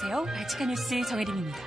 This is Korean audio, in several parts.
안녕하세요. 바칙한 뉴스 정혜림입니다.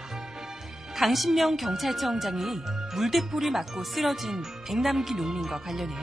강신명 경찰청장이 물대포를 맞고 쓰러진 백남기 농민과 관련해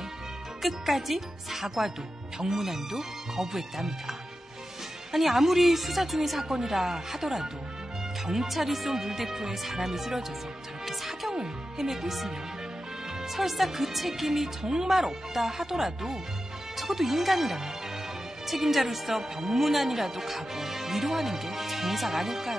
끝까지 사과도 병문안도 거부했답니다. 아니 아무리 수사 중의 사건이라 하더라도 경찰이 쏜 물대포에 사람이 쓰러져서 저렇게 사경을 헤매고 있으면 설사 그 책임이 정말 없다 하더라도 적어도 인간이라면 책임자로서 병문안이라도 가고 위로하는 게 정상 아닐까요?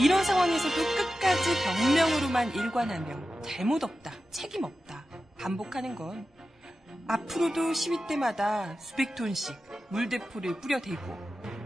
이런 상황에서도 끝까지 병명으로만 일관하며 잘못 없다, 책임 없다 반복하는 건 앞으로도 시위 때마다 수백 톤씩 물대포를 뿌려대고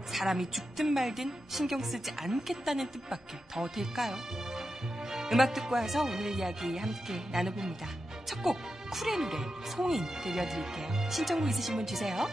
사람이 죽든 말든 신경 쓰지 않겠다는 뜻밖에 더 될까요? 음악 듣고 와서 오늘 이야기 함께 나눠봅니다. 첫 곡 쿨의 노래 송인 들려드릴게요. 신청곡 있으신 분 주세요.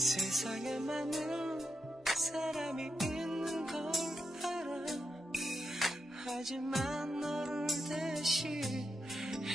세상에 많은 사람이 있는 걸 알아. 하지만 너를 대신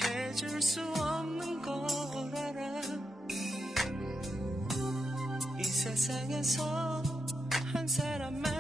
해줄 수 없는 걸 알아. 이 세상에서 한 사람만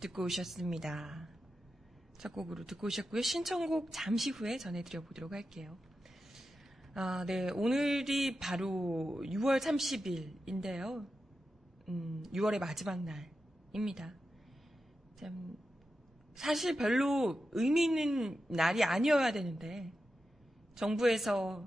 듣고 오셨습니다. 첫 곡으로 듣고 오셨고요. 신청곡 잠시 후에 전해드려 보도록 할게요. 아, 네, 오늘이 바로 6월 30일인데요. 음, 6월의 마지막 날입니다. 참, 사실 별로 의미 있는 날이 아니어야 되는데, 정부에서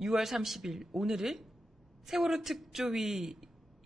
6월 30일, 오늘을 세월호 특조위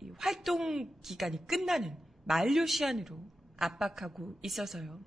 이 활동 기간이 끝나는 만료 시한으로 압박하고 있어서요.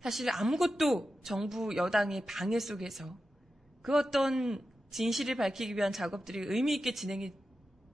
사실 아무것도 정부 여당의 방해 속에서 그 어떤 진실을 밝히기 위한 작업들이 의미 있게 진행이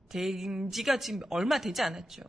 된 지가 지금 얼마 되지 않았죠.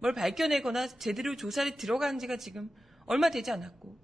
뭘 밝혀내거나 제대로 조사를 들어간 지가 지금 얼마 되지 않았고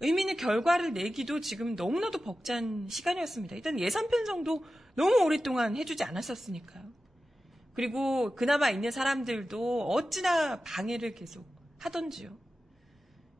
의미 있는 결과를 내기도 지금 너무나도 벅찬 시간이었습니다. 일단 예산 편성도 너무 오랫동안 해주지 않았었으니까요. 그리고 그나마 있는 사람들도 어찌나 방해를 계속 하던지요.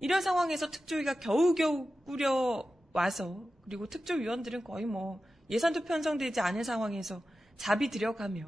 이런 상황에서 특조위가 겨우겨우 꾸려와서 그리고 특조위원들은 거의 뭐 예산도 편성되지 않은 상황에서 잡이 들여가며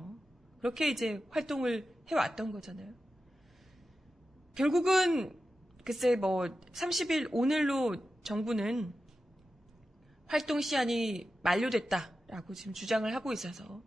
그렇게 이제 활동을 해왔던 거잖아요. 결국은 글쎄 뭐 30일 오늘로 정부는 활동 시한이 만료됐다라고 지금 주장을 하고 있어서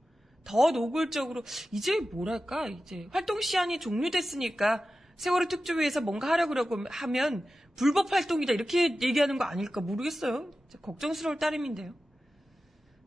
더 노골적으로 이제 뭐랄까 이제 활동 시한이 종료됐으니까 세월호 특조위에서 뭔가 하려고 하면 불법 활동이다 이렇게 얘기하는 거 아닐까 모르겠어요. 걱정스러울 따름인데요.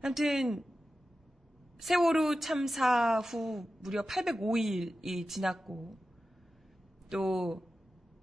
하여튼 세월호 참사 후 무려 805일이 지났고 또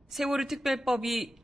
세월호 특별법이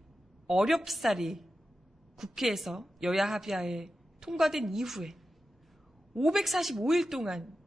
어렵사리 국회에서 여야 합의하에 통과된 이후에 545일 동안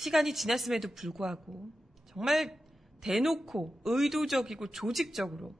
시간이 지났음에도 불구하고 정말 대놓고 의도적이고 조직적으로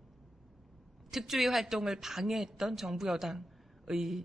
특조위 활동을 방해했던 정부 여당의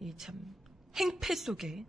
이참 행패 속에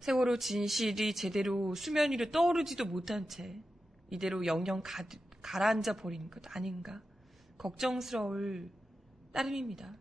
세월호 진실이 제대로 수면 위로 떠오르지도 못한 채 이대로 영영 가, 가라앉아 버린 것 아닌가 걱정스러울 따름입니다.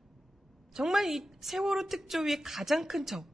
정말 이 세월호 특조위의 가장 큰 적,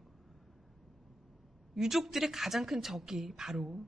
유족들의 가장 큰 적이 바로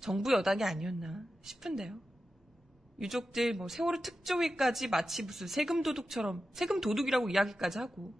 정부 여당이 아니었나 싶은데요. 유족들 뭐 세월호 특조위까지 마치 무슨 세금 도둑처럼 세금 도둑이라고 이야기까지 하고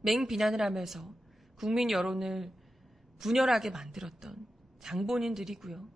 맹 비난을 하면서 국민 여론을 분열하게 만들었던 장본인들이고요.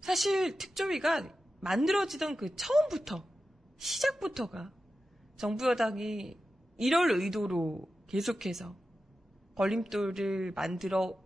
사실 특조위가 만들어지던 그 처음부터 시작부터가 정부 여당이 이럴 의도로 계속해서 걸림돌을 만들어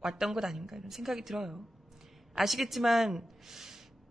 왔던 것 아닌가 이런 생각이 들어요. 아시겠지만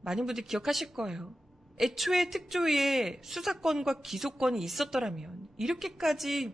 많은 분들이 기억하실 거예요. 애초에 특조위에 수사권과 기소권이 있었더라면 이렇게까지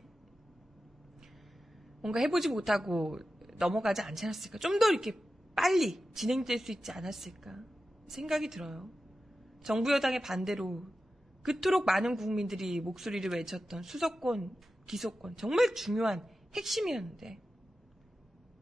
뭔가 해보지 못하고 넘어가지 않지 않았을까? 좀 더 이렇게 빨리 진행될 수 있지 않았을까 생각이 들어요. 정부 여당의 반대로 그토록 많은 국민들이 목소리를 외쳤던 수사권, 기소권 정말 중요한 핵심이었는데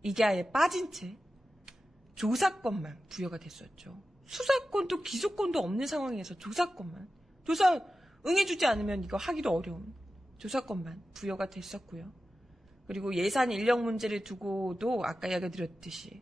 이게 아예 빠진 채 조사권만 부여가 됐었죠. 수사권도 기소권도 없는 상황에서 조사권만 조사 응해주지 않으면 이거 하기도 어려운 조사권만 부여가 됐었고요. 그리고 예산 인력 문제를 두고도 아까 이야기 드렸듯이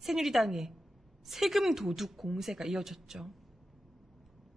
새누리당의 세금 도둑 공세가 이어졌죠.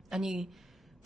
아니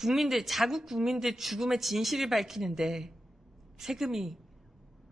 국민들 자국 국민들 죽음의 진실을 밝히는데 세금이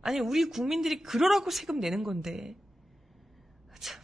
아니 우리 국민들이 그러라고 세금 내는 건데 참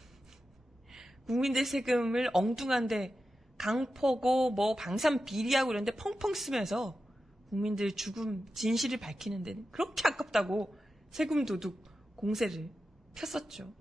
국민들 세금을 엉뚱한데 강포고 뭐 방산 비리하고 이런데 펑펑 쓰면서 국민들 죽음 진실을 밝히는 데는 그렇게 아깝다고 세금 도둑 공세를 폈었죠.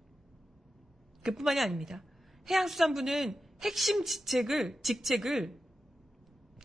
그뿐만이 아닙니다. 해양수산부는 핵심 직책을 직책을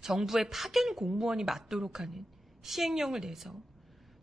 정부의 파견 공무원이 맡도록 하는 시행령을 내서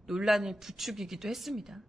논란을 부추기기도 했습니다.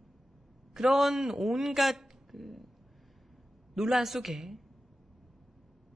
그런 온갖 그 논란 속에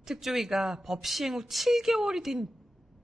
특조위가 법 시행 후 7개월이 된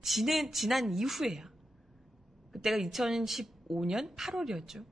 지난, 지난 이후에야 그때가 2015년 8월이었죠.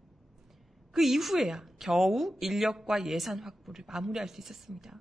그 이후에야 겨우 인력과 예산 확보를 마무리할 수 있었습니다.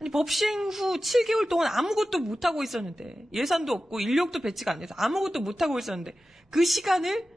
아니, 법 시행 후 7개월 동안 아무것도 못하고 있었는데, 예산도 없고 인력도 배치가 안 돼서 아무것도 못하고 있었는데, 그 시간을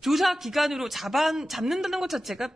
조사 기간으로 잡아, 잡는다는 것 자체가,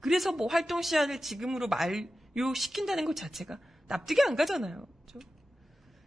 그래서 뭐 활동 시한을 지금으로 만료시킨다는 것 자체가 납득이 안 가잖아요. 그렇죠?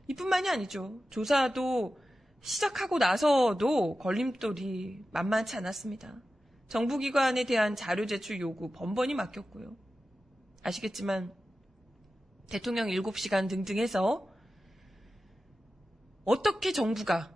이뿐만이 아니죠. 조사도 시작하고 나서도 걸림돌이 만만치 않았습니다. 정부기관에 대한 자료 제출 요구 번번이 맡겼고요. 아시겠지만 대통령 7시간 등등 해서 어떻게 정부가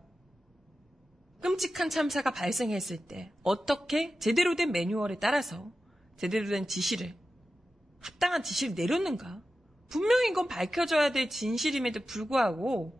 끔찍한 참사가 발생했을 때 어떻게 제대로 된 매뉴얼에 따라서 제대로 된 지시를 합당한 지시를 내렸는가? 분명히 이건 밝혀져야 될 진실임에도 불구하고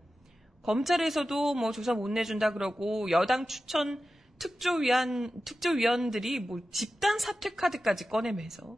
검찰에서도 뭐 조사 못 내준다 그러고 여당 추천 특조위원 특조위원들이 뭐 집단 사퇴 카드까지 꺼내면서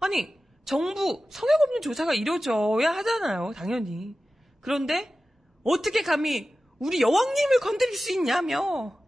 아니 정부 성역 없는 조사가 이루어져야 하잖아요, 당연히. 그런데 어떻게 감히 우리 여왕님을 건드릴 수 있냐며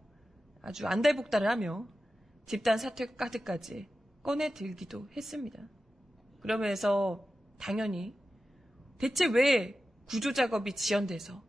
아주 안달복달을 하며 집단 사퇴 카드까지 꺼내 들기도 했습니다. 그러면서 당연히 대체 왜 구조 작업이 지연돼서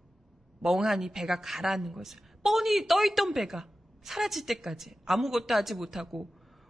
멍하니 배가 가라앉는 것을 뻔히 떠있던 배가 사라질 때까지 아무것도 하지 못하고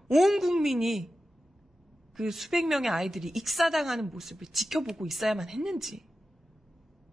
온 국민이 그 수백 명의 아이들이 익사당하는 모습을 지켜보고 있어야만 했는지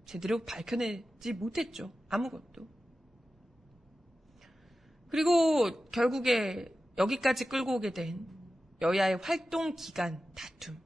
제대로 밝혀내지 못했죠. 아무것도. 그리고 결국에 여기까지 끌고 오게 된 여야의 활동 기간 다툼.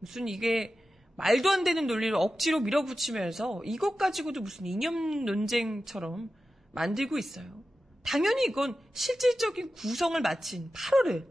무슨 이게 말도 안 되는 논리를 억지로 밀어붙이면서 이것 가지고도 무슨 이념 논쟁처럼 만들고 있어요. 당연히 이건 실질적인 구성을 마친 8월을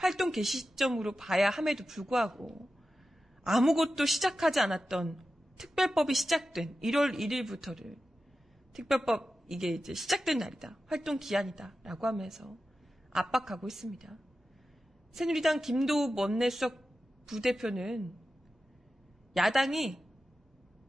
활동 개시 시점으로 봐야 함에도 불구하고 아무것도 시작하지 않았던 특별법이 시작된 1월 1일부터를 특별법 이게 이제 시작된 날이다. 활동 기한이다 라고 하면서 압박하고 있습니다. 새누리당 김도 원내수석 부대표는 야당이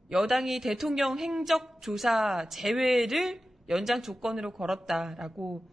여당이 대통령 행적 조사 제외를 연장 조건으로 걸었다라고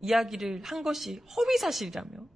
이야기를 한 것이 허위 사실이라며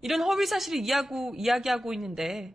이런 허위 사실을 이야기하고, 이야기하고 있는데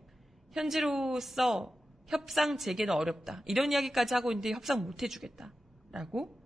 현재로서 협상 재개는 어렵다. 이런 이야기까지 하고 있는데 협상 못 해주겠다 라고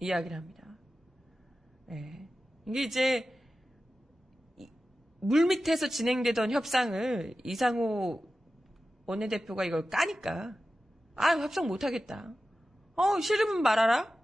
이야기를 합니다. 네. 이게 이제 물 밑에서 진행되던 협상을 이상호 원내대표가 이걸 까니까 아 협상 못하겠다. 어 싫으면 말하라.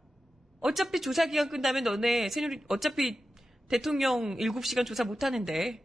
어차피 조사 기간 끝나면 너네 새누리 어차피 대통령 7시간 조사 못하는데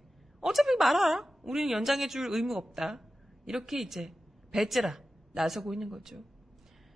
어차피 말하라. 우리는 연장해줄 의무 없다. 이렇게 이제 배째라 나서고 있는 거죠.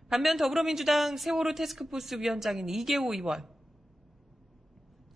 반면 더불어민주당 세월호 테스크포스 위원장인 이계호 의원,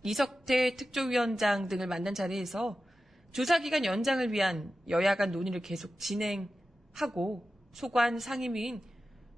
이석태 특조위원장 등을 만난 자리에서 조사기간 연장을 위한 여야 간 논의를 계속 진행하고 소관 상임위인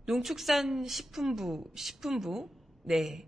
농축산식품부, 식품부, 네,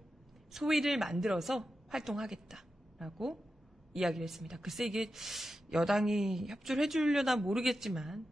소위를 만들어서 활동하겠다라고 이야기를 했습니다. 글쎄 이게 여당이 협조를 해주려나 모르겠지만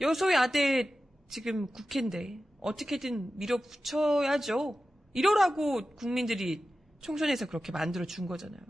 여소야대 지금 국회인데 어떻게든 밀어붙여야죠. 이러라고 국민들이 총선에서 그렇게 만들어 준 거잖아요.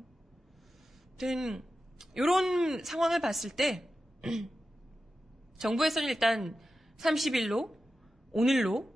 아무튼 이런 상황을 봤을 때 정부에서는 일단 30일로 오늘로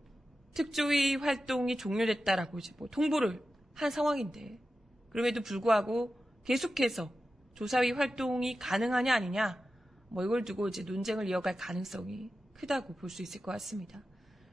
특조위 활동이 종료됐다라고 이제 뭐 통보를 한 상황인데 그럼에도 불구하고 계속해서 조사위 활동이 가능하냐 아니냐 뭐 이걸 두고 이제 논쟁을 이어갈 가능성이 크다고 볼 수 있을 것 같습니다.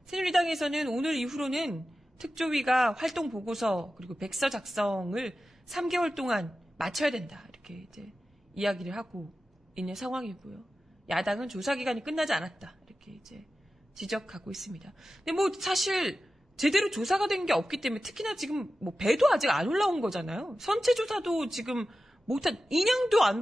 새누리당에서는 오늘 이후로는 특조위가 활동 보고서 그리고 백서 작성을 3개월 동안 마쳐야 된다 이렇게 이제 이야기를 하고 있는 상황이고요. 야당은 조사 기간이 끝나지 않았다 이렇게 이제 지적하고 있습니다. 근데 뭐 사실 제대로 조사가 된 게 없기 때문에 특히나 지금 뭐 배도 아직 안 올라온 거잖아요. 선체 조사도 지금 못한 인양도 안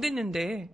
됐는데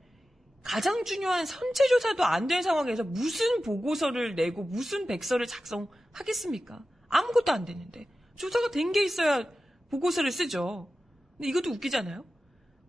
가장 중요한 선체 조사도 안 된 상황에서 무슨 보고서를 내고 무슨 백서를 작성하겠습니까? 아무것도 안 됐는데 조사가 된 게 있어야 보고서를 쓰죠. 근데 이것도 웃기잖아요.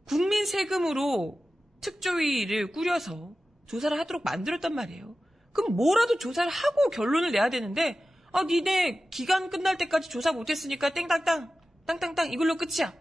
국민 세금으로 특조위를 꾸려서 조사를 하도록 만들었단 말이에요. 그럼 뭐라도 조사를 하고 결론을 내야 되는데 아 니네 기간 끝날 때까지 조사 못했으니까 땡땅땅 땅땅땅 이걸로 끝이야.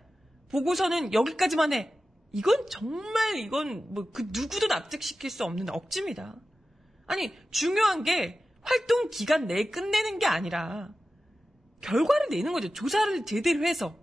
보고서는 여기까지만 해. 이건 정말 이건 뭐 그 누구도 납득시킬 수 없는 억지입니다. 아니 중요한 게 활동 기간 내에 끝내는 게 아니라 결과를 내는 거죠. 조사를 제대로 해서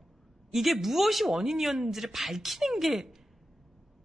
이게 무엇이 원인이었는지를 밝히는 게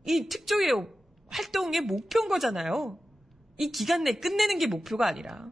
이 특조의 활동의 목표인 거잖아요. 이 기간 내에 끝내는 게 목표가 아니라.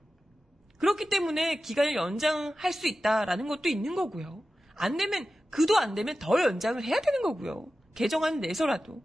그렇기 때문에 기간을 연장할 수 있다라는 것도 있는 거고요. 안 되면 그도 안 되면 더 연장을 해야 되는 거고요. 개정안 내서라도.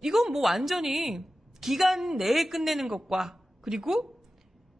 이건 뭐 완전히 기간 내에 끝내는 것과 그리고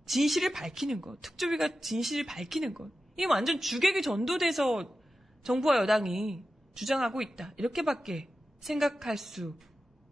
진실을 밝히는 것, 특조위가 진실을 밝히는 것. 이게 완전 주객이 전도돼서 정부와 여당이 주장하고 있다. 이렇게밖에 생각할 수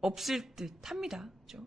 없을 듯 합니다. 그죠?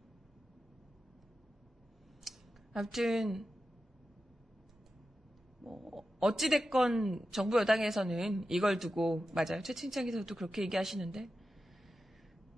아무튼, 뭐, 어찌됐건 정부 여당에서는 이걸 두고, 맞아요. 최清창 기사도 그렇게 얘기하시는데,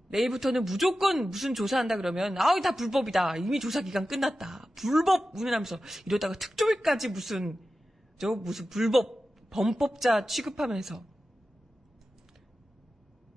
내일부터는 무조건 무슨 조사한다 그러면, 아우, 다 불법이다. 이미 조사 기간 끝났다. 불법 운운하면서, 이러다가 특조위까지 무슨, 저, 무슨 불법, 범법자 취급하면서,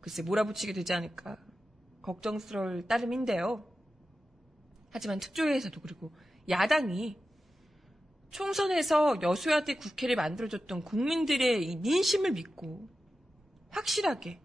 글쎄 몰아붙이게 되지 않을까 걱정스러울 따름인데요. 하지만 특조위에서도 그리고 야당이 총선에서 여소야대 국회를 만들어줬던 국민들의 이 민심을 믿고 확실하게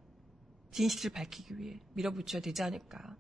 진실을 밝히기 위해 밀어붙여야 되지 않을까.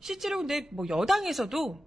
실제로 근데 뭐 여당에서도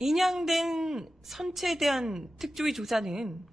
인양된 선체에 대한 특조위 조사는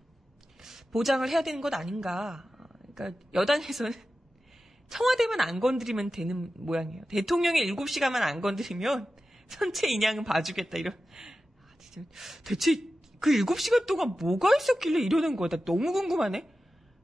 보장을 해야 되는 것 아닌가. 그러니까 여당에서는 청와대만 안 건드리면 되는 모양이에요. 대통령이 7시간만 안 건드리면 선체 인양은 봐주겠다. 이런. 아, 진짜. 대체 그 7시간 동안 뭐가 있었길래 이러는 거야. 나 너무 궁금하네.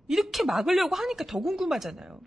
이렇게 막으려고 하니까 더 궁금하잖아요.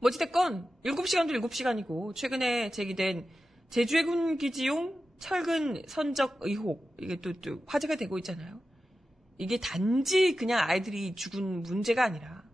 뭐 어찌됐건 7시간도 7시간이고 최근에 제기된 제주해 군 기지용 철근 선적 의혹 이게 또, 또 화제가 되고 있잖아요. 이게 단지 그냥 아이들이 죽은 문제가 아니라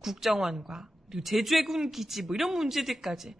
국정원과 그리고 제주해군 기지 뭐 이런 문제들까지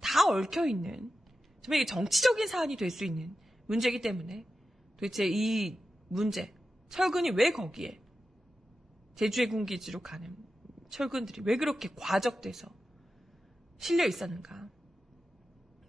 다 얽혀 있는 정말 이게 정치적인 사안이 될 수 있는 문제이기 때문에 도대체 이 문제 철근이 왜 거기에 제주해군 기지로 가는 철근들이 왜 그렇게 과적돼서 실려 있었는가?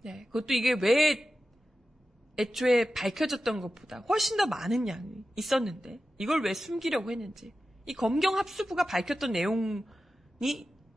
네, 그것도 이게 왜 애초에 밝혀졌던 것보다 훨씬 더 많은 양이 있었는데 이걸 왜 숨기려고 했는지 이 검경 합수부가 밝혔던 내용이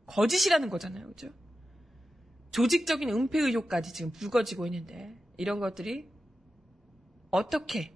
거짓이라는 거잖아요, 그죠? 조직적인 은폐 의혹까지 지금 불거지고 있는데 이런 것들이 어떻게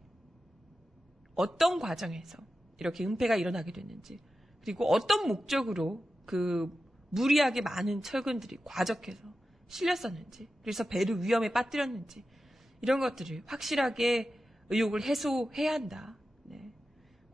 어떤 과정에서 이렇게 은폐가 일어나게 됐는지 그리고 어떤 목적으로 그 무리하게 많은 철근들이 과적해서 실렸었는지 그래서 배를 위험에 빠뜨렸는지 이런 것들을 확실하게 의혹을 해소해야 한다. 네.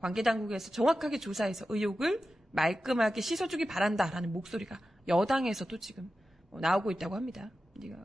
관계 당국에서 정확하게 조사해서 의혹을 말끔하게 씻어주기 바란다라는 목소리가 여당에서도 지금 어, 나오고 있다고 합니다. 네가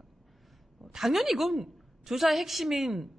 어, 당연히 이건 조사의 핵심인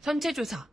선체 조사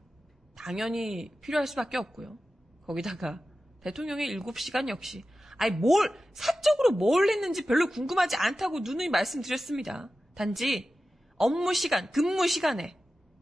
당연히 필요할 수밖에 없고요. 거기다가 대통령의 7시간 역시 아니 뭘 사적으로 뭘 했는지 별로 궁금하지 않다고 누누이 말씀드렸습니다. 단지 업무 시간, 근무 시간에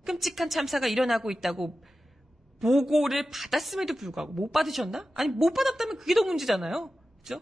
끔찍한 참사가 일어나고 있다고 보고를 받았음에도 불구하고 못 받으셨나? 아니 못 받았다면 그게 더 문제잖아요. 그죠?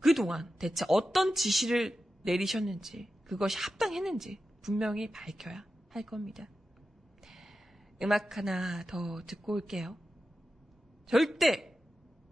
그동안 대체 어떤 지시를 내리셨는지 그것이 합당했는지 분명히 밝혀야 할 겁니다. 음악 하나 더 듣고 올게요. 절대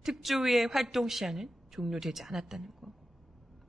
특조위의 활동 시한은 종료되지 않았다는 거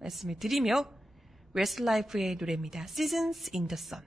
말씀을 드리며 웨스트라이프의 노래입니다. Seasons in the Sun.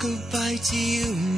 Goodbye to you,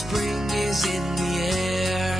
Now the spring is in the air.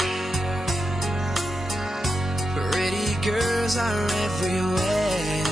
Pretty girls are everywhere.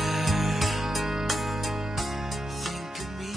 Think of me.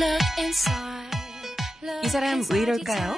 Look inside. 이 사람 왜 이럴까요?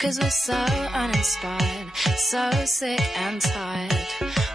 Cause we're so uninspired, so sick and tired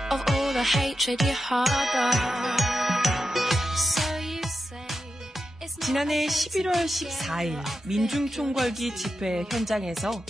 of all the hatred you harbor. So you say it's not 지난해 11월 14일 민중총궐기 집회 현장에서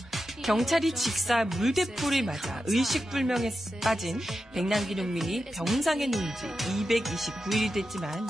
경찰이 직사 물대포를 맞아 의식불명에 빠진 백남기 농민이 병상에 누운 지 229일이 됐지만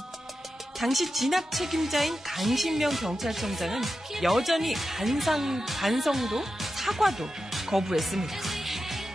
당시 진압 책임자인 강신명 경찰청장은 여전히 반상, 반성도 사과도 거부했습니다.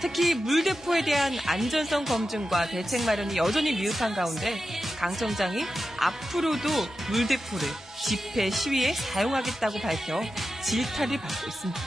특히 물대포에 대한 안전성 검증과 대책 마련이 여전히 미흡한 가운데 강 청장이 앞으로도 물대포를 집회 시위에 사용하겠다고 밝혀 질타를 받고 있습니다.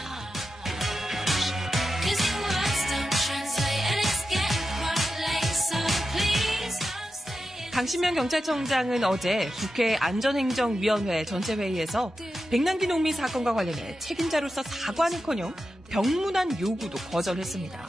강신명 경찰청장은 어제 국회 안전행정위원회 전체회의에서 백남기 농민 사건과 관련해 책임자로서 사과는커녕 병문안 요구도 거절했습니다.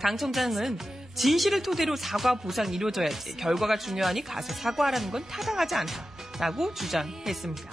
강 청장은 진실을 토대로 사과 보상 이루어져야지 결과가 중요하니 가서 사과하라는 건 타당하지 않다라고 주장했습니다.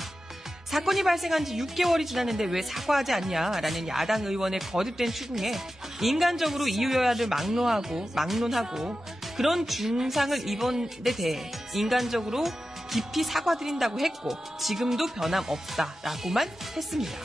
사건이 발생한 지 6개월이 지났는데 왜 사과하지 않냐라는 야당 의원의 거듭된 추궁에 인간적으로 이유 여야를 막론하고 막론하고 그런 중상을 입은 데 대해 인간적으로 깊이 사과드린다고 했고 지금도 변함없다라고만 했습니다.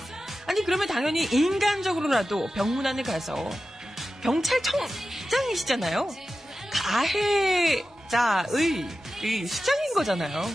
아니 그러면 당연히 인간적으로라도 병문안을 가서 경찰청장이시잖아요. 가해자의 이 수장인 거잖아요.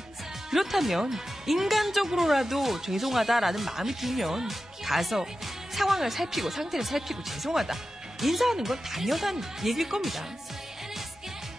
그렇다면 인간적으로라도 죄송하다라는 마음이 들면 가서 상황을 살피고 상태를 살피고 죄송하다. 인사하는 건 당연한 얘기일 겁니다.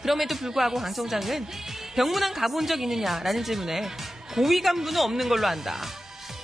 그럼에도 불구하고 강 청장은 병문안 가본 적 있느냐라는 질문에 고위 간부는 없는 걸로 안다.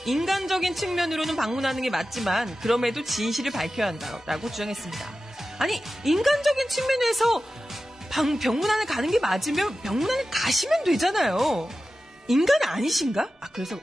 인간적인 측면으로는 방문하는 게 맞지만 그럼에도 진실을 밝혀야 한다라고 주장했습니다. 아니 인간적인 측면에서 방, 병문안에 가는 게 맞으면 병문안에 가시면 되잖아요. 인간 아니신가? 아 그래서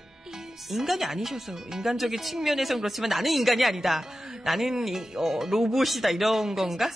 인간이 아니셔서 인간적인 측면에서는 그렇지만 나는 인간이 아니다. 나는 이, 어, 로봇이다 이런 건가?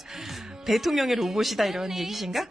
대통령의 로봇이다 이런 얘기신가?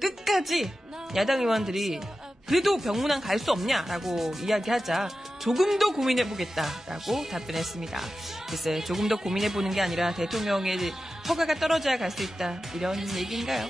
끝까지 야당 의원들이 그래도 병문안 갈 수 없냐라고 이야기하자 조금 더 고민해보겠다라고 답변했습니다. 글쎄 조금 더 고민해보는 게 아니라 대통령의 허가가 떨어져야 갈 수 있다 이런 얘기인가요?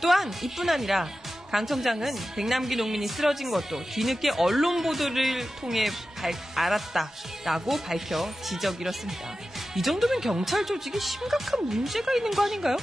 또한 이뿐 아니라 강 청장은 백남기 농민이 쓰러진 것도 뒤늦게 언론 보도를 통해 발, 알았다라고 밝혀 지적 이렇습니다. 이 정도면 경찰 조직이 심각한 문제가 있는 거 아닌가요?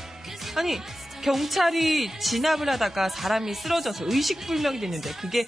아니 경찰이 진압을 하다가 사람이 쓰러져서 의식불명이 됐는데 그게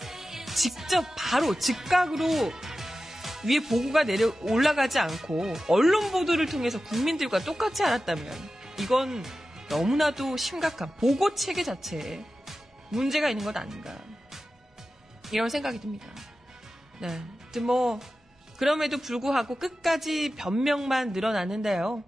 직접 바로 즉각으로 위에 보고가 내려 올라가지 않고 언론 보도를 통해서 국민들과 똑같이 알았다면 이건 너무나도 심각한 보고 체계 자체에 문제가 있는 것 아닌가 이런 생각이 듭니다. 네, 뭐 그럼에도 불구하고 끝까지 변명만 늘어나는데요.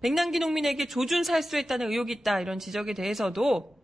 백남기 농민에게 조준 살수했다는 의혹이 있다 이런 지적에 대해서도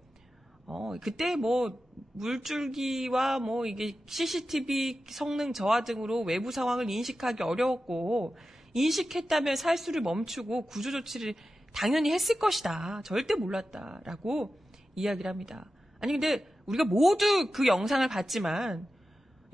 어, 그때 뭐 물줄기와 뭐 이게 CCTV 성능 저하 등으로 외부 상황을 인식하기 어려웠고 인식했다면 살수를 멈추고 구조 조치를 당연히 했을 것이다. 절대 몰랐다라고 이야기를 합니다. 아니 근데 우리가 모두 그 영상을 봤지만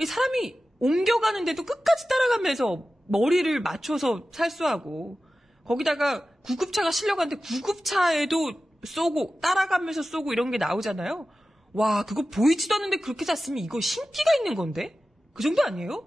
이 사람이 옮겨가는데도 끝까지 따라가면서 머리를 맞춰서 살수하고 거기다가 구급차가 실려가는데 구급차에도 쏘고 따라가면서 쏘고 이런 게 나오잖아요. 와 그거 보이지도 않는데 그렇게 잤으면 이거 신기가 있는 건데 그 정도 아니에요?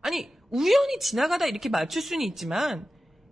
아니 우연히 지나가다 이렇게 맞출 수는 있지만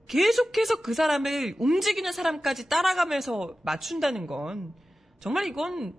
계속해서 그 사람을 움직이는 사람까지 따라가면서 맞춘다는 건 정말 이건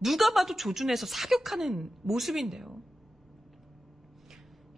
누가 봐도 조준해서 사격하는 모습인데요.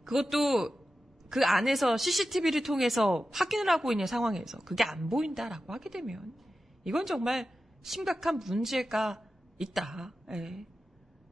그것도 그 안에서 CCTV를 통해서 확인을 하고 있는 상황에서 그게 안 보인다라고 하게 되면 이건 정말 심각한 문제가 있다. 예.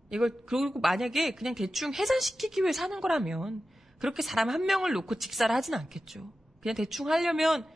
이걸 그리고 만약에 그냥 대충 해산시키기 위해 사는 거라면 그렇게 사람 한 명을 놓고 직사를 하진 않겠죠. 그냥 대충 하려면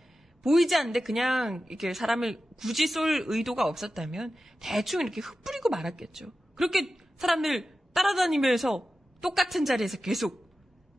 보이지 않는데 그냥 이렇게 사람을 굳이 쏠 의도가 없었다면 대충 이렇게 흩뿌리고 말았겠죠. 그렇게 사람들 따라다니면서 똑같은 자리에서 계속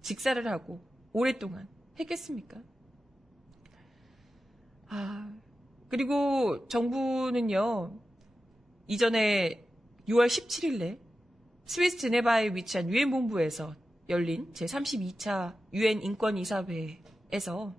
직사를 하고 오랫동안 했겠습니까? 아, 그리고 정부는요, 이전에 6월 17일에 스위스 제네바에 위치한 유엔 본부에서 열린 제32차 유엔 인권이사회에서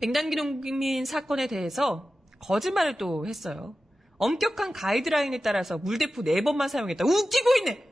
백단기 농민 사건에 대해서 거짓말을 또 했어요. 엄격한 가이드라인에 따라서 물대포 4번만 사용했다. 웃기고 있네!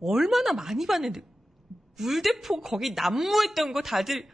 얼마나 많이 봤는데. 물대포 거기 난무했던 거 다들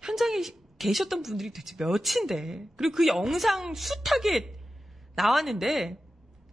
현장에 계셨던 분들이 도대체 몇인데. 그리고 그 영상 숱하게 나왔는데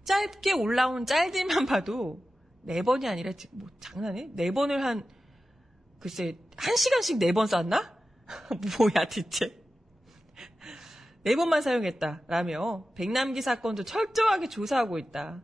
짧게 올라온 짤들만 봐도 네 번이 아니라 뭐 장난해? 네 번을 한 글쎄 한 시간씩 네번 쐈나? 뭐야 대체? 네 번만 사용했다라며 백남기 사건도 철저하게 조사하고 있다.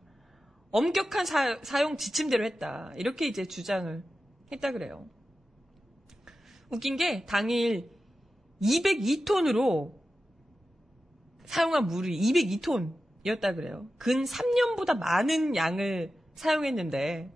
엄격한 사, 용 지침대로 했다. 이렇게 이제 주장을 했다 그래요. 웃긴 게 당일 202톤으로 사용한 물이 202톤이었다 그래요. 근 3년보다 많은 양을 사용했는데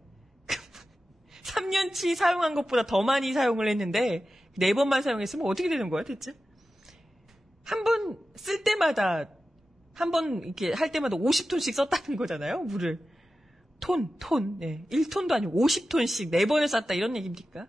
3년치 사용한 것보다 더 많이 사용을 했는데 네 번만 사용했으면 어떻게 되는 거야 대체? 한 번 쓸 때마다 한 번 이렇게 할 때마다 50톤씩 썼다는 거잖아요 물을 톤, 톤, 네. 1톤도 아니고 50톤씩 4번을 쐈다 이런 얘기입니까?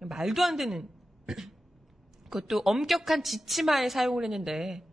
말도 안 되는 그것도 엄격한 지침하에 사용을 했는데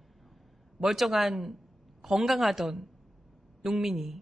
멀쩡한 건강하던 농민이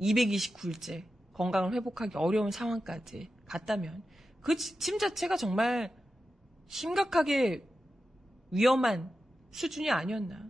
229일째 건강을 회복하기 어려운 상황까지 갔다면 그 지침 자체가 정말 심각하게 위험한 수준이 아니었나.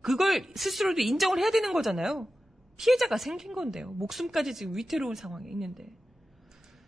그걸 스스로도 인정을 해야 되는 거잖아요. 피해자가 생긴 건데요. 목숨까지 지금 위태로운 상황에 있는데.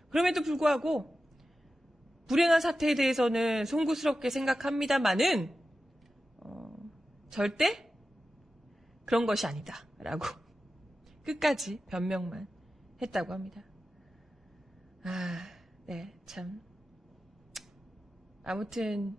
그럼에도 불구하고 불행한 사태에 대해서는 송구스럽게 생각합니다만은 어, 절대 그런 것이 아니다라고 끝까지 변명만 했다고 합니다. 아, 네, 참. 아무튼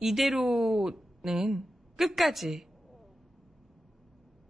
이대로는 끝까지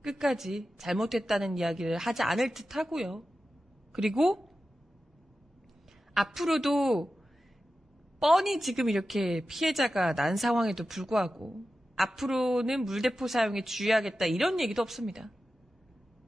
끝까지 잘못했다는 이야기를 하지 않을 듯 하고요. 그리고 앞으로도 뻔히 지금 이렇게 피해자가 난 상황에도 불구하고 앞으로는 물대포 사용에 주의하겠다 이런 얘기도 없습니다.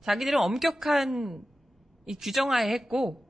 자기들은 엄격한 이 규정하에 했고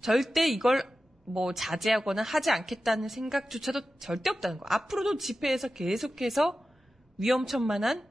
절대 이걸 뭐 자제하거나 하지 않겠다는 생각조차도 절대 없다는 거. 앞으로도 집회에서 계속해서 위험천만한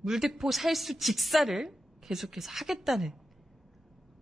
물대포 살수 직사를 계속해서 하겠다는.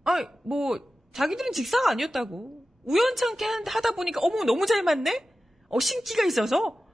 아, 뭐 자기들은 직사가 아니었다고. 우연찮게 하다 보니까 어머 너무 잘 맞네. 어 신기가 있어서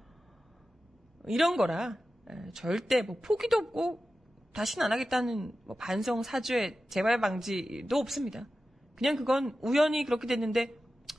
이런 거라 에, 절대 뭐 포기도 없고 다시는 안 하겠다는 뭐 반성 사죄 재발 방지도 없습니다. 그냥 그건 우연히 그렇게 됐는데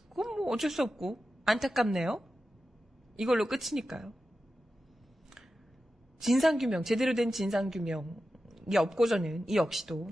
그건 뭐 어쩔 수 없고 안타깝네요. 이걸로 끝이니까요. 진상규명, 제대로 된 진상규명이 없고서는 이 역시도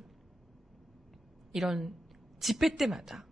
이런 집회 때마다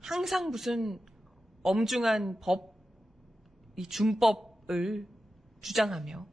항상 무슨 엄중한 법, 이 준법을 주장하며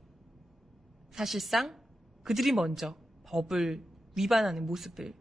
사실상 그들이 먼저 법을 위반하는 모습을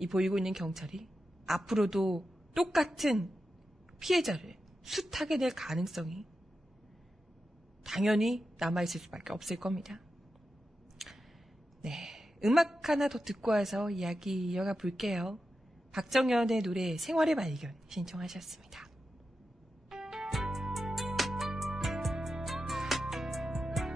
이 보이고 있는 경찰이 앞으로도 똑같은 피해자를 숱하게 될 가능성이 당연히 남아있을 수밖에 없을 겁니다. 네. 음악 하나 더 듣고 와서 이야기 이어가 볼게요. 박정현의 노래 생활의 발견 신청하셨습니다.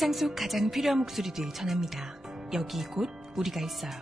세상 속 가장 필요한 목소리들 전합니다. 여기 곧 우리가 있어요.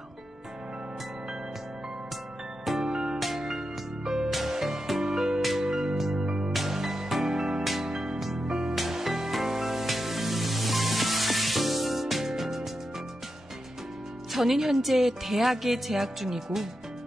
저는 현재 대학에 재학 중이고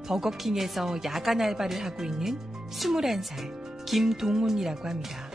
버거킹에서 야간 알바를 하고 있는 21살 김동훈이라고 합니다.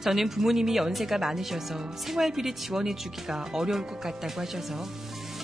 저는 부모님이 연세가 많으셔서 생활비를 지원해주기가 어려울 것 같다고 하셔서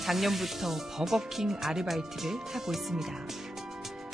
작년부터 버거킹 아르바이트를 하고 있습니다.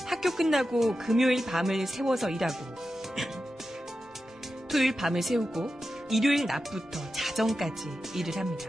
학교 끝나고 금요일 밤을 세워서 일하고 토요일 밤을 세우고 일요일 낮부터 자정까지 일을 합니다.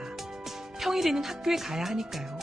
평일에는 학교에 가야 하니까요.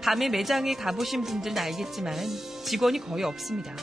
밤에 매장에 가보신 분들은 알겠지만 직원이 거의 없습니다.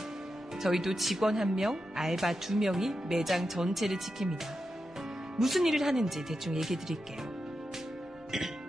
저희도 직원 한 명, 알바 두 명이 매장 전체를 지킵니다. 무슨 일을 하는지 대충 얘기해 드릴게요.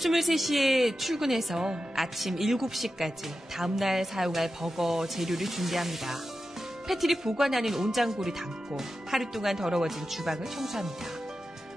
23시에 출근해서 아침 7시까지 다음날 사용할 버거 재료를 준비합니다. 패티를 보관하는 온장고를 담고 하루 동안 더러워진 주방을 청소합니다.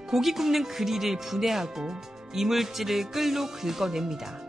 고기 굽는 그릴을 분해하고 이물질을 끌로 긁어냅니다.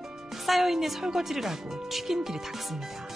쌓여있는 설거지를 하고 튀김기를 닦습니다.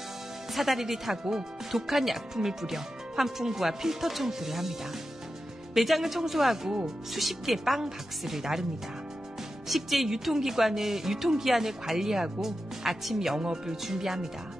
사다리를 타고 독한 약품을 뿌려 환풍구와 필터 청소를 합니다. 매장을 청소하고 수십 개의 빵 박스를 나릅니다. 식재 유통기관을, 유통기한을 관리하고 아침 영업을 준비합니다.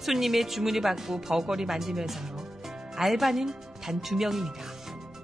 손님의 주문을 받고 버거를 만들면서요. 알바는 단 두 명입니다.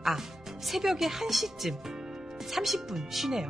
아, 새벽에 1시쯤 30분 쉬네요.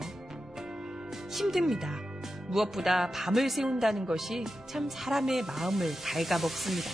힘듭니다. 무엇보다 밤을 새운다는 것이 참 사람의 마음을 갉아먹습니다.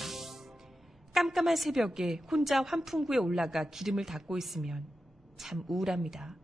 깜깜한 새벽에 혼자 환풍구에 올라가 기름을 닦고 있으면 참 우울합니다.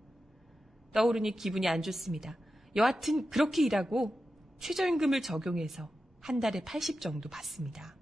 떠오르니 기분이 안 좋습니다. 여하튼 그렇게 일하고 최저임금을 적용해서 한 달에 80 정도 받습니다.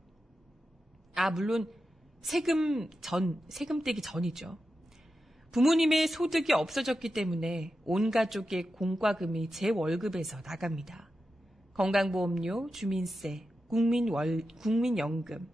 아, 물론 세금 전, 세금 떼기 전이죠. 부모님의 소득이 없어졌기 때문에 온 가족의 공과금이 제 월급에서 나갑니다. 건강보험료, 주민세, 국민월, 국민연금,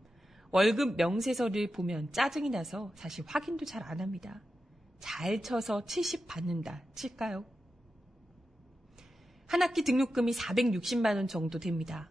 월급 명세서를 보면 짜증이 나서 사실 확인도 잘 안 합니다. 잘 쳐서 70 받는다 칠까요? 한 학기 등록금이 460만 원 정도 됩니다.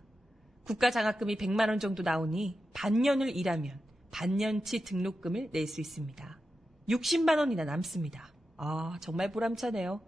국가 장학금이 100만 원 정도 나오니 반년을 일하면 반년치 등록금을 낼 수 있습니다. 60만 원이나 남습니다. 아, 정말 보람차네요.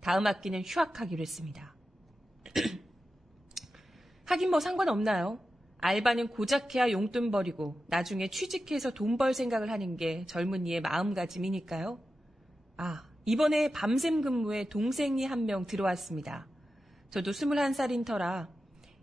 다음 학기는 휴학하기로 했습니다. 하긴 뭐 상관없나요? 알바는 고작 해야 용돈 버리고 나중에 취직해서 돈 벌 생각을 하는 게 젊은이의 마음가짐이니까요. 아, 이번에 밤샘 근무에 동생이 한 명 들어왔습니다. 저도 21살인 터라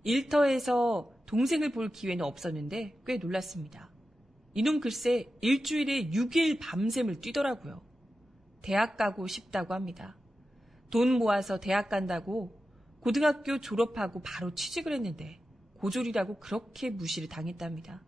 일터에서 동생을 볼 기회는 없었는데 꽤 놀랐습니다. 이놈 글쎄 일주일에 6일 밤샘을 뛰더라고요. 대학 가고 싶다고 합니다. 돈 모아서 대학 간다고 고등학교 졸업하고 바로 취직을 했는데 고졸이라고 그렇게 무시를 당했답니다.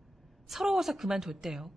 서러워서 그만뒀대요.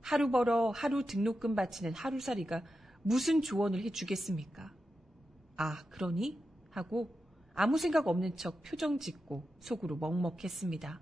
하루 벌어 하루 등록금 바치는 하루살이가 무슨 조언을 해주겠습니까? 아, 그러니? 하고 아무 생각 없는 척 표정 짓고 속으로 먹먹했습니다.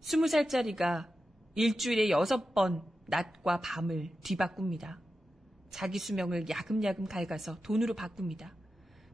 스무 살짜리가 일주일에 여섯 번 낮과 밤을 뒤바꿉니다. 자기 수명을 야금야금 갉아서 돈으로 바꿉니다.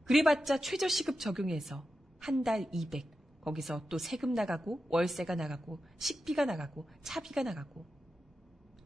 그래봤자 최저시급 적용해서 한 달 200, 거기서 또 세금 나가고 월세가 나가고 식비가 나가고 차비가 나가고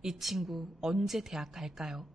이 친구 언제 대학 갈까요?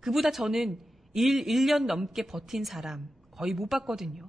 그보다 저는 일 1년 넘게 버틴 사람 거의 못 봤거든요.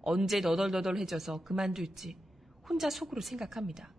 언제 너덜너덜해져서 그만둘지 혼자 속으로 생각합니다.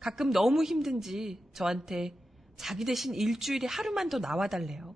가끔 너무 힘든지 저한테 자기 대신 일주일에 하루만 더 나와달래요.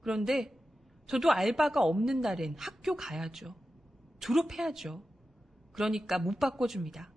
그런데 저도 알바가 없는 날엔 학교 가야죠. 졸업해야죠. 그러니까 못 바꿔줍니다.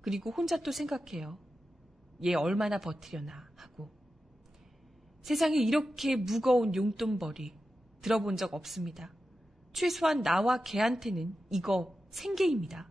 그리고 혼자 또 생각해요. 얘 얼마나 버티려나 하고. 세상에 이렇게 무거운 용돈벌이 들어본 적 없습니다. 최소한 나와 걔한테는 이거 생계입니다.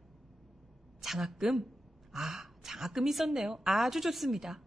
장학금? 아, 장학금 있었네요. 아주 좋습니다.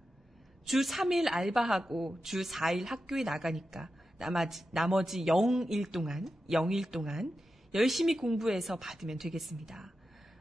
주 3일 알바하고 주 4일 학교에 나가니까 나머지, 나머지 0일 동안, 0일 동안 열심히 공부해서 받으면 되겠습니다.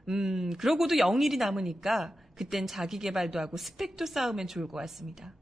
음, 그러고도 0일이 남으니까 그땐 자기 개발도 하고 스펙도 쌓으면 좋을 것 같습니다.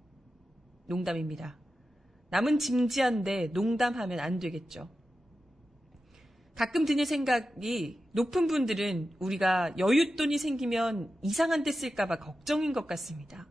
농담입니다. 남은 진지한데 농담하면 안 되겠죠. 가끔 드는 생각이 높은 분들은 우리가 여윳돈이 생기면 이상한 데 쓸까봐 걱정인 것 같습니다.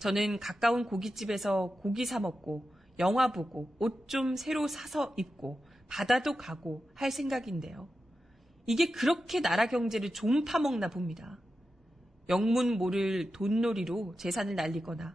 저는 가까운 고깃집에서 고기 사 먹고 영화 보고 옷 좀 새로 사서 입고 바다도 가고 할 생각인데요. 이게 그렇게 나라 경제를 좀 파먹나 봅니다. 영문 모를 돈놀이로 재산을 날리거나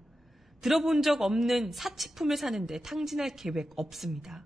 들어본 적 없는 사치품을 사는데 탕진할 계획 없습니다.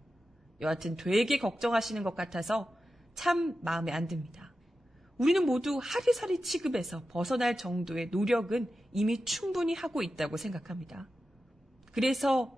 여하튼 되게 걱정하시는 것 같아서 참 마음에 안 듭니다. 우리는 모두 하리사리 취급에서 벗어날 정도의 노력은 이미 충분히 하고 있다고 생각합니다. 그래서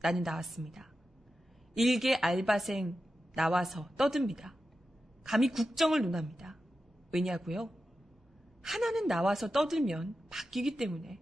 나는 나왔습니다. 일개 알바생 나와서 떠듭니다. 감히 국정을 논합니다. 왜냐고요? 하나는 나와서 떠들면 바뀌기 때문에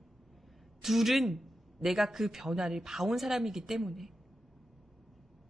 둘은 내가 그 변화를 봐온 사람이기 때문에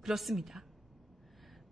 그렇습니다.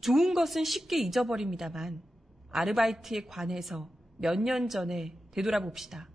좋은 것은 쉽게 잊어버립니다만 아르바이트에 관해서 몇 년 전에 되돌아봅시다.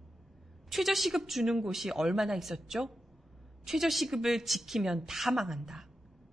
최저시급 주는 곳이 얼마나 있었죠? 최저시급을 지키면 다 망한다.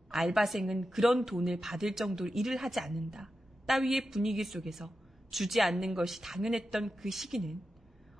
알바생은 그런 돈을 받을 정도로 일을 하지 않는다. 따위의 분위기 속에서 주지 않는 것이 당연했던 그 시기는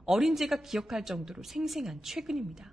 어린 제가 기억할 정도로 생생한 최근입니다.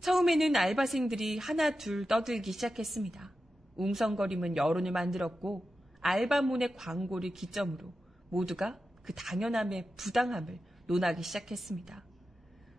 처음에는 알바생들이 하나 둘 떠들기 시작했습니다. 웅성거림은 여론을 만들었고 알바문의 광고를 기점으로 모두가 그 당연함의 부당함을 논하기 시작했습니다.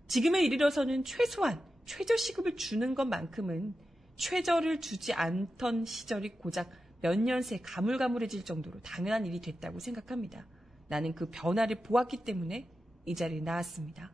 지금에 이르러서는 최소한 최저시급을 주는 것만큼은 최저를 주지 않던 시절이 고작 몇 년 새 가물가물해질 정도로 당연한 일이 됐다고 생각합니다. 나는 그 변화를 보았기 때문에 이 자리에 나왔습니다.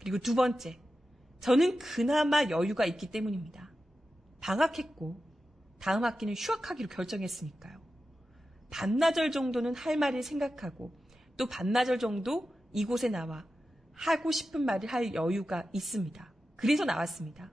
그리고 두 번째, 저는 그나마 여유가 있기 때문입니다. 방학했고, 다음 학기는 휴학하기로 결정했으니까요. 반나절 정도는 할 말을 생각하고, 또 반나절 정도 이곳에 나와 하고 싶은 말을 할 여유가 있습니다. 그래서 나왔습니다.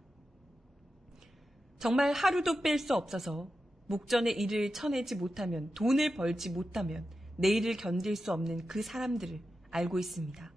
정말 하루도 뺄 수 없어서 목전의 일을 쳐내지 못하면 돈을 벌지 못하면 내일을 견딜 수 없는 그 사람들을 알고 있습니다.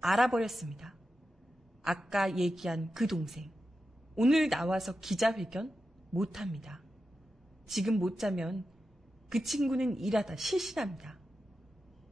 알아버렸습니다. 아까 얘기한 그 동생. 오늘 나와서 기자회견 못합니다. 지금 못 자면 그 친구는 일하다 실신합니다.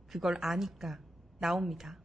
그걸 아니까 나옵니다.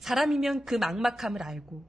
사람이면 그 막막함을 알고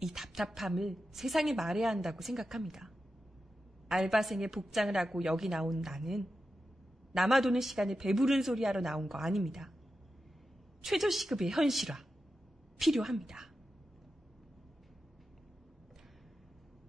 이 답답함을 세상에 말해야 한다고 생각합니다. 알바생의 복장을 하고 여기 나온 나는 남아 도는 시간에 배부른 소리 하러 나온 거 아닙니다. 최저시급의 현실화 필요합니다.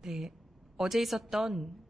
네, 어제 있었던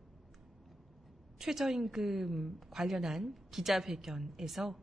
최저임금 관련한 기자회견에서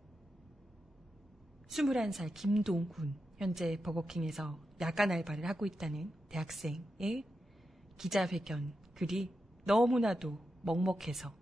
21살 김동훈 현재 버거킹에서 야간 알바를 하고 있다는 대학생의 기자회견 글이 너무나도 먹먹해서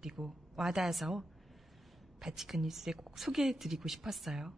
그리고 와닿아서 바치큰 뉴스에 꼭 소개해드리고 싶었어요.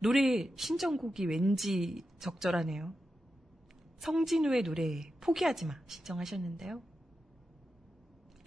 노래 신청곡이 왠지 적절하네요. 성진우의 노래 포기하지 마 신청하셨는데요.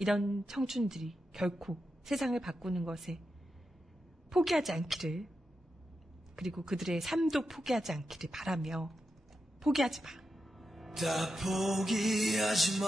이런 청춘들이 결코 세상을 바꾸는 것에 포기하지 않기를 그리고 그들의 삶도 포기하지 않기를 바라며 포기하지 마. 다 포기하지 마.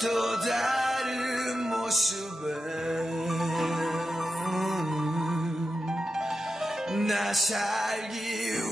또 다른 모습에 나 살기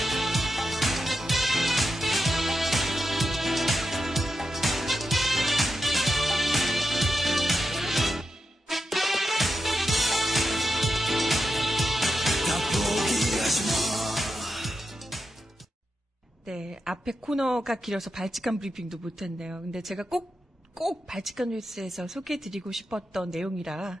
코너가 길어서 발칙한 브리핑도 못했네요. 근데 제가 꼭, 꼭 발칙한 뉴스에서 소개해드리고 싶었던 내용이라,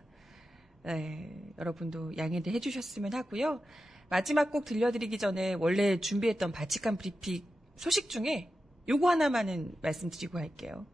네, 여러분도 양해를 해주셨으면 하고요. 마지막 곡 들려드리기 전에 원래 준비했던 발칙한 브리핑 소식 중에 요거 하나만은 말씀드리고 할게요.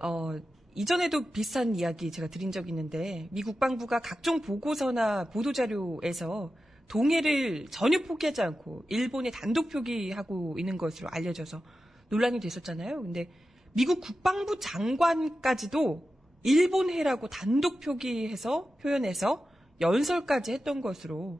어, 이전에도 비슷한 이야기 제가 드린 적이 있는데, 미 국 방부가 각종 보고서나 보도자료에서 동해를 전혀 포기하지 않고 일본에 단독 표기하고 있는 것으로 알려져서 논란이 됐었잖아요. 근데 미국 국방부 장관까지도 일본해라고 단독 표기해서 표현해서 연설까지 했던 것으로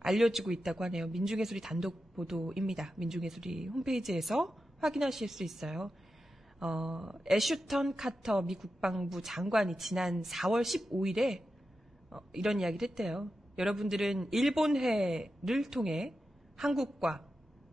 알려지고 있다고 하네요. 민중예술이 단독 보도입니다. 민중예술이 홈페이지에서 확인하실 수 있어요. 어, 애슈턴 카터 미 국방부 장관이 지난 4월 15일에 어, 이런 이야기를 했대요. 여러분들은 일본해를 통해 한국과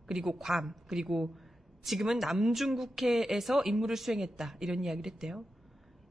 그리고 괌 그리고 지금은 남중국해에서 임무를 수행했다 이런 이야기를 했대요.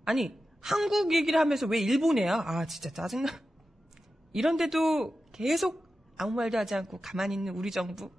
아니 한국 얘기를 하면서 왜 일본해야? 아 진짜 짜증나. 이런데도 계속 아무 말도 하지 않고 가만히 있는 우리 정부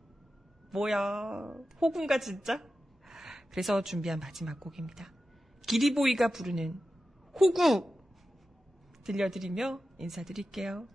뭐야 호군가 진짜? 그래서 준비한 마지막 곡입니다. 기리보이가 부르는 호구 들려드리며 인사드릴게요.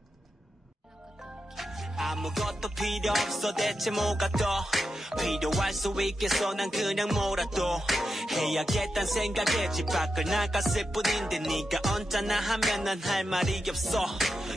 아무것도 필요 없어. 대체 뭐가 더 필요할 수 있겠어? 난 그냥 뭐라도 해야겠단 생각에 집 밖을 나갔을 뿐인데 네가 언짢아 하면 난 할 말이 없어.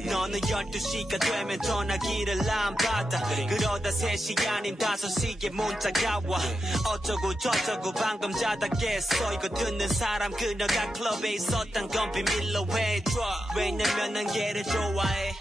너는 12시가 되면 전화기를 안 받아. 그러다 3시 아닌 5시에 문자가 와. 어쩌고 저쩌고 방금 자다 깼어? 이거 듣는 사람 그녀가 클럽에 있었단 건 비밀로 해줘. 왜냐면 난 걔를 좋아해.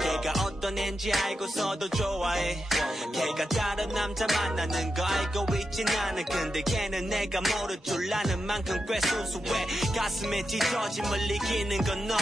걔가 어떤 앤지 알고서도 좋아해. 걔가 다른 남자 만 나는 거 알고 있진 않아. 근데 걔는 내가 모를 줄 아는 만큼 꽤 수수해. 가슴에 찢어짐을 이기는 건 너.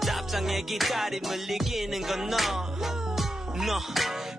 답장에 기다림을 이기는 건너. 너.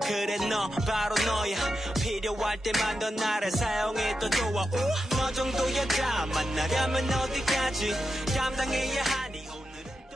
그래 너. 바로 너야. 필요할 때만 너 나를 사용해도 좋아. 우, 너 정도 여자 만나려면 어디까지? 감당해야 하니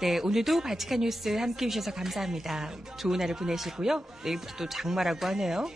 네, 오늘도 바치카 뉴스 함께 해주셔서 감사합니다. 좋은 하루 보내시고요. 내일부터 또 장마라고 하네요.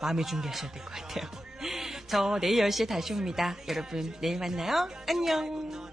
마음의 준비하셔야 될 것 같아요. 저 내일 10시에 다시 옵니다. 여러분, 내일 만나요. 안녕.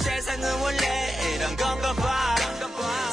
세상은 원래 이런 건가 봐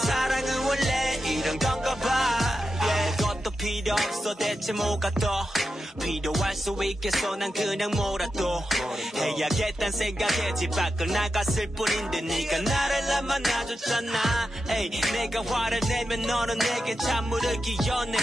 사랑은 원래 필요 없어. 대체 뭐가 더 필요할 수 있겠어? 난 그냥 뭐라도 해야겠단 생각에 집 밖을 나갔을 뿐인데 네가 나를 안 만나줬잖아. 에이 내가 화를 내면 너는 내게 찬물을 기어내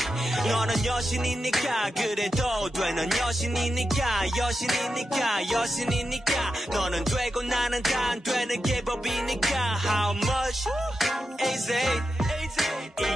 너는 여신이니까 그래도 돼넌 여신이니까 여신이니까 여신이니까. 너는 되고 나는 다 안 되는 게 법이니까. How much is it?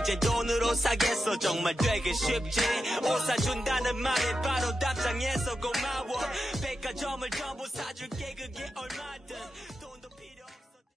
이제 돈으로 사겠어? 정말 되게 쉽지. 옷 사준다는 말에 바로 답장해서 고마워. 백화점을 전부 사